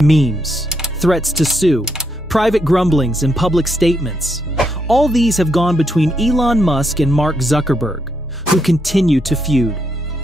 memes, threats to sue, private grumblings, and public statements. All these have gone between Elon Musk and Mark Zuckerberg, who continue to feud.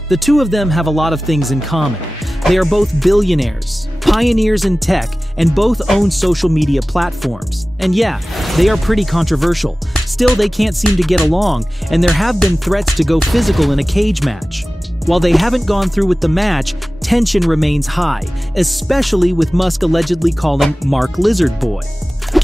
The two of them have a lot of things in common. They are both billionaires, pioneers in tech, and both own social media platforms. And yeah, they are pretty controversial. Still, they can't seem to get along, and there have been threats to go physical in a cage match. While they haven't gone through with the match, tension remains high, especially with Musk allegedly calling Mark Lizard Boy.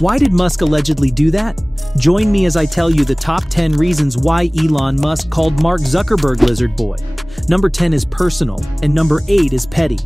Why did Musk allegedly do that? Join me as I tell you the top 10 reasons why Elon Musk called Mark Zuckerberg Lizard Boy. Number 10 is personal, and number 8 is petty.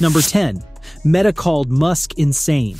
Number 10. Meta called Musk insane.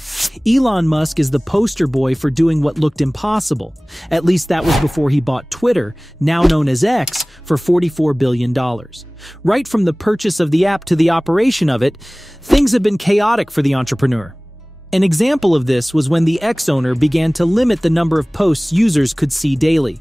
Elon Musk is the poster boy for doing what looked impossible. At least that was before he bought Twitter, now known as X, for $44 billion. Right from the purchase of the app to the operation of it, things have been chaotic for the entrepreneur. An example of this was when the X owner began to limit the number of posts users could see daily.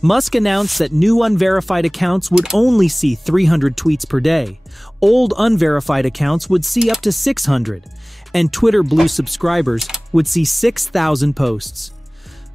Musk announced that new unverified accounts would only see 300 tweets per day. Old unverified accounts would see up to 600, and Twitter Blue subscribers would see 6,000 posts.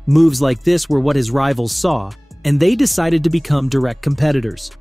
Moves like this were what his rivals saw, and they decided to become direct competitors.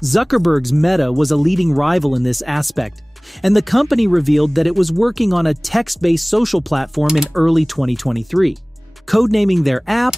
Zuckerberg's Meta was a leading rival in this aspect, and the company revealed that it was working on a text based social platform in early 2023. Codenaming their app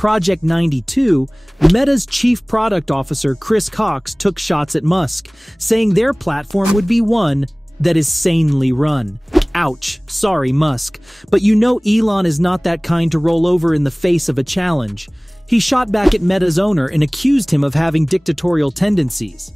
Project 92, Meta's chief product officer Chris Cox took shots at Musk, saying their platform would be one that is sanely run. Ouch, sorry, Musk. But you know Elon is not that kind to roll over in the face of a challenge. He shot back at Meta's owner and accused him of having dictatorial tendencies.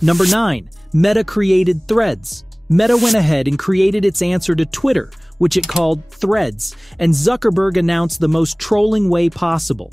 Number 9. Meta created Threads. Meta went ahead and created its answer to Twitter, which it called Threads, and Zuckerberg announced the most trolling way possible.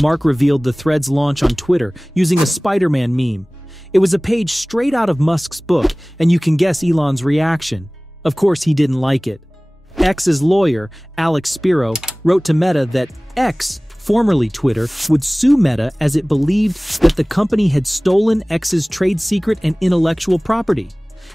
Mark revealed the Threads launch on Twitter using a Spider Man meme. It was a page straight out of Musk's book, and you can guess Elon's reaction. Of course, he didn't like it. X's lawyer, Alex Spiro, wrote to Meta that X, formerly Twitter, would sue Meta as it believed that the company had stolen X's trade secret and intellectual property.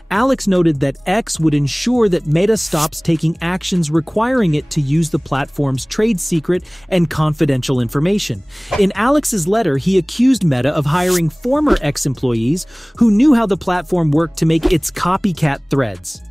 Alex noted that X would ensure that Meta stops taking actions requiring it to use the platform's trade secret and confidential information. In Alex's letter, he accused Meta of hiring former X employees who knew how the platform worked to make its copycat threads.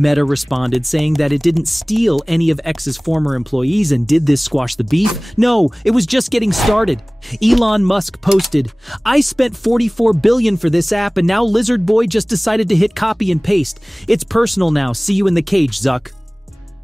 Meta responded saying that it didn't steal any of X's former employees and did this squash the beef. No, it was just getting started. Elon Musk posted, I spent 44 billion for this app and now Lizard Boy just decided to hit copy and paste. It's personal now. See you in the cage, Zuck.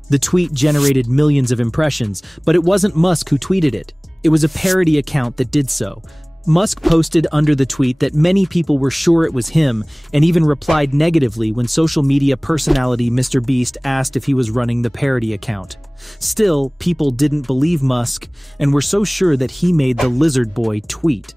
The tweet generated millions of impressions, but it wasn't Musk who tweeted it. It was a parody account that did so. Musk posted under the tweet that many people were sure it was him and even replied negatively when social media personality Mr. Beast asked if he was running the parody account. Still, people didn't believe Musk and were so sure that he made the Lizard Boy tweet.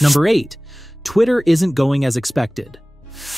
Number 8. Twitter isn't going as expected.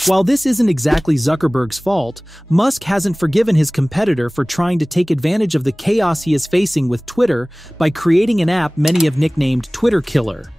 While this isn't exactly Zuckerberg's fault, Musk hasn't forgiven his competitor for trying to take advantage of the chaos he is facing with Twitter by creating an app many have nicknamed Twitter Killer.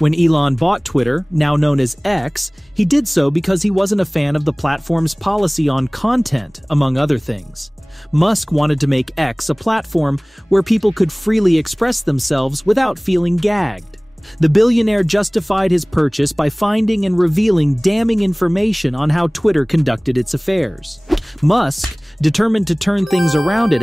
When Elon bought Twitter, now known as X, he did so because he wasn't a fan of the platform's policy on content, among other things. Musk wanted to make X a platform where people could freely express themselves without feeling gagged. The billionaire justified his purchase by finding and revealing damning information on how Twitter conducted its affairs. Musk, determined to turn things around at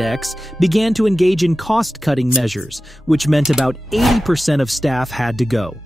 X, began to engage in cost cutting measures, which meant about 80% of staff had to go.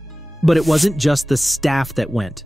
But it wasn't just the staff that went.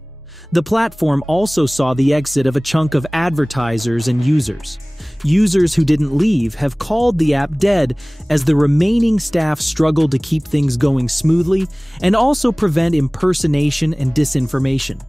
The platform also saw the exit of a chunk of advertisers and users. Users who didn't leave have called the app dead as the remaining staff struggled to keep things going smoothly and also prevent impersonation and disinformation.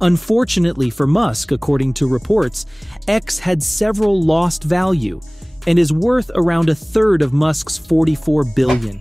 Unfortunately for Musk, according to reports, X had several lost value and is worth around a third of Musk's 44 billion.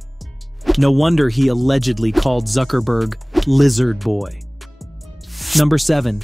No wonder he allegedly called Zuckerberg Lizard Boy. Number 7.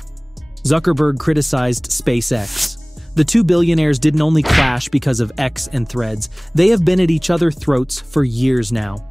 Zuckerberg criticized SpaceX. The two billionaires didn't only clash because of X and Threads, they have been at each other's throats for years now.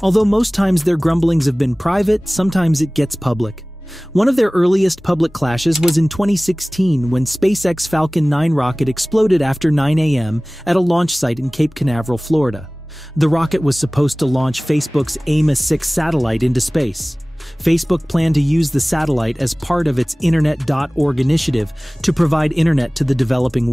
Although most times their grumblings have been private, sometimes it gets public. One of their earliest public clashes was in 2016 when SpaceX Falcon 9 rocket exploded after 9 a.m. at a launch site in Cape Canaveral, Florida. The rocket was supposed to launch Facebook's Amos 6 satellite into space. Facebook planned to use the satellite as part of its Internet.org initiative to provide internet to the developing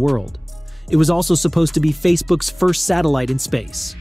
world. It was also supposed to be Facebook's first satellite in space.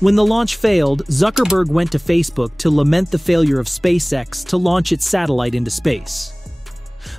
When the launch failed, Zuckerberg went to Facebook to lament the failure of SpaceX to launch its satellite into space.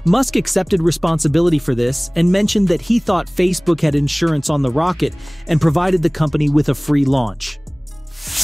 Musk accepted responsibility for this and mentioned that he thought Facebook had insurance on the rocket and provided the company with a free launch.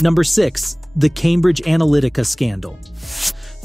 Number 6. The Cambridge Analytica Scandal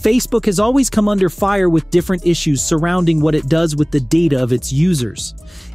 Facebook has always come under fire with different issues surrounding what it does with the data of its users.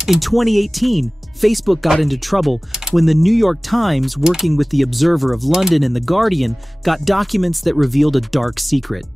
In 2018, Facebook got into trouble when the New York Times, working with the Observer of London and The Guardian, got documents that revealed a dark secret.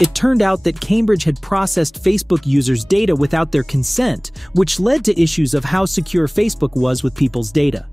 It turned out that Cambridge had processed Facebook users' data without their consent, which led to issues of how secure Facebook was with people's data.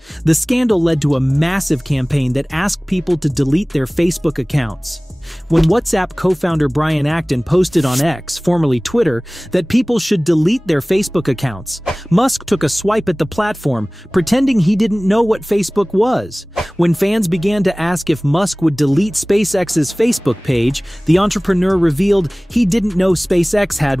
The scandal led to a massive campaign that asked people to delete their Facebook accounts. When WhatsApp co founder Brian Acton posted on X, formerly Twitter, that people should delete their Facebook accounts, Musk took a swipe at the platform, pretending he didn't know what Facebook was. When fans began to ask if Musk would delete SpaceX's Facebook page, the entrepreneur revealed he didn't know SpaceX had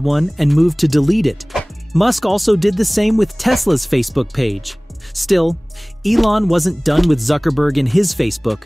one and moved to delete it. Musk also did the same with Tesla's Facebook page. Still, Elon wasn't done with Zuckerberg and his Facebook.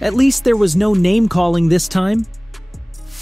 At least there was no name calling this time.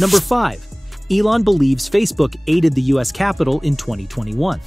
Number 5. Elon believes Facebook aided the US Capitol in 2021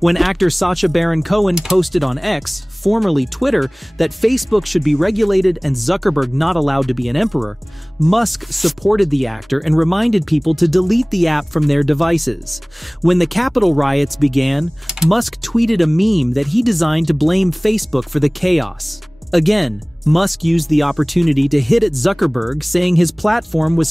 when actor Sacha Baron Cohen posted on X, formerly Twitter, that Facebook should be regulated and Zuckerberg not allowed to be an emperor, Musk supported the actor and reminded people to delete the app from their devices. When the Capitol riots began, Musk tweeted a meme that he designed to blame Facebook for the chaos. Again, Musk used the opportunity to hit at Zuckerberg, saying his platform was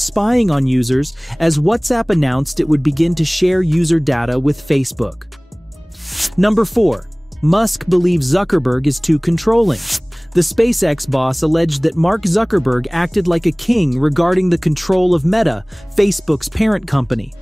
spying on users as WhatsApp announced it would begin to share user data with Facebook. Number 4. Musk believes Zuckerberg is too controlling. The SpaceX boss alleged that Mark Zuckerberg acted like a king regarding the control of Meta, Facebook's parent company.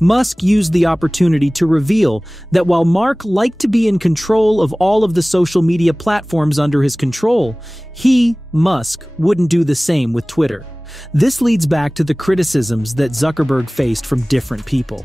Musk used the opportunity to reveal that while Mark liked to be in control of all of the social media platforms under his control, he, Musk, wouldn't do the same with Twitter. This leads back to the criticisms that Zuckerberg faced from different people.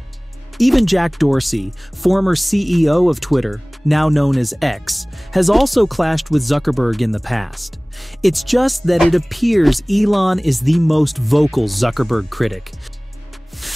Even Jack Dorsey, former CEO of Twitter, now known as X, has also clashed with Zuckerberg in the past. It's just that it appears Elon is the most vocal Zuckerberg critic,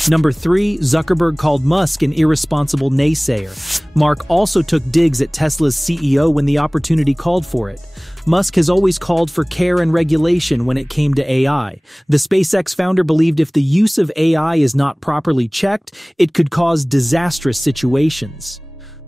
Number 3, Zuckerberg called Musk an irresponsible naysayer. Mark also took digs at Tesla's CEO when the opportunity called for it. Musk has always called for care and regulation when it came to AI. The SpaceX founder believed if the use of AI is not properly checked, it could cause disastrous situations.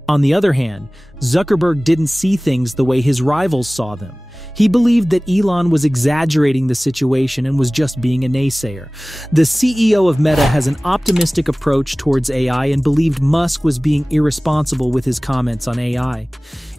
On the other hand, Zuckerberg didn't see things the way his rivals saw them. He believed that Elon was exaggerating the situation and was just being a naysayer. The CEO of Meta has an optimistic approach towards AI and believed Musk was being irresponsible with his comments on AI.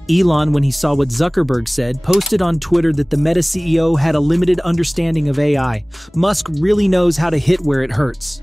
Elon, when he saw what Zuckerberg said, posted on Twitter that the Meta CEO had a limited understanding of AI. Musk really knows how to hit where it hurts.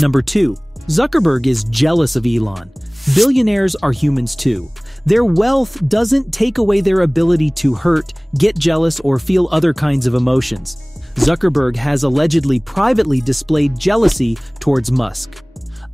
Number 2. Zuckerberg is jealous of Elon. Billionaires are humans too. Their wealth doesn't take away their ability to hurt, get jealous, or feel other kinds of emotions. Zuckerberg has allegedly privately displayed jealousy towards Musk.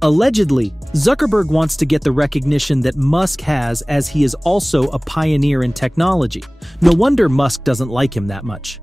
Allegedly, Zuckerberg wants to get the recognition that Musk has as he is also a pioneer in technology. No wonder Musk doesn't like him that much.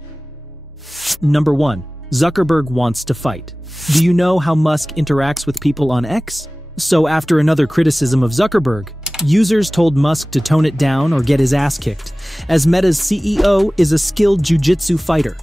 Number 1. Zuckerberg wants to fight. Do you know how Musk interacts with people on X? So after another criticism of Zuckerberg, users told Musk to tone it down or get his ass kicked, as Meta's CEO is a skilled jiu-jitsu fighter.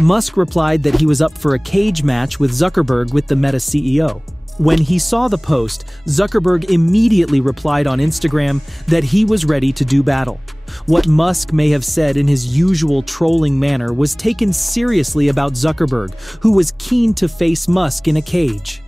Musk replied that he was up for a cage match with Zuckerberg with the Meta CEO. When he saw the post, Zuckerberg immediately replied on Instagram that he was ready to do battle. What Musk may have said in his usual trolling manner was taken seriously about Zuckerberg, who was keen to face Musk in a cage.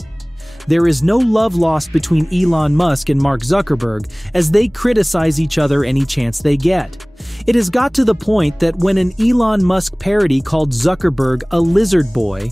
There is no love lost between Elon Musk and Mark Zuckerberg as they criticize each other any chance they get. It has got to the point that when an Elon Musk parody called Zuckerberg a lizard boy,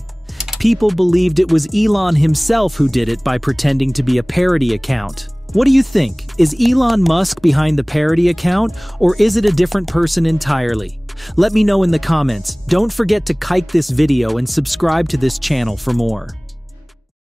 people believed it was Elon himself who did it by pretending to be a parody account. What do you think? Is Elon Musk behind the parody account, or is it a different person entirely? Let me know in the comments. Don't forget to kike this video and subscribe to this channel for more.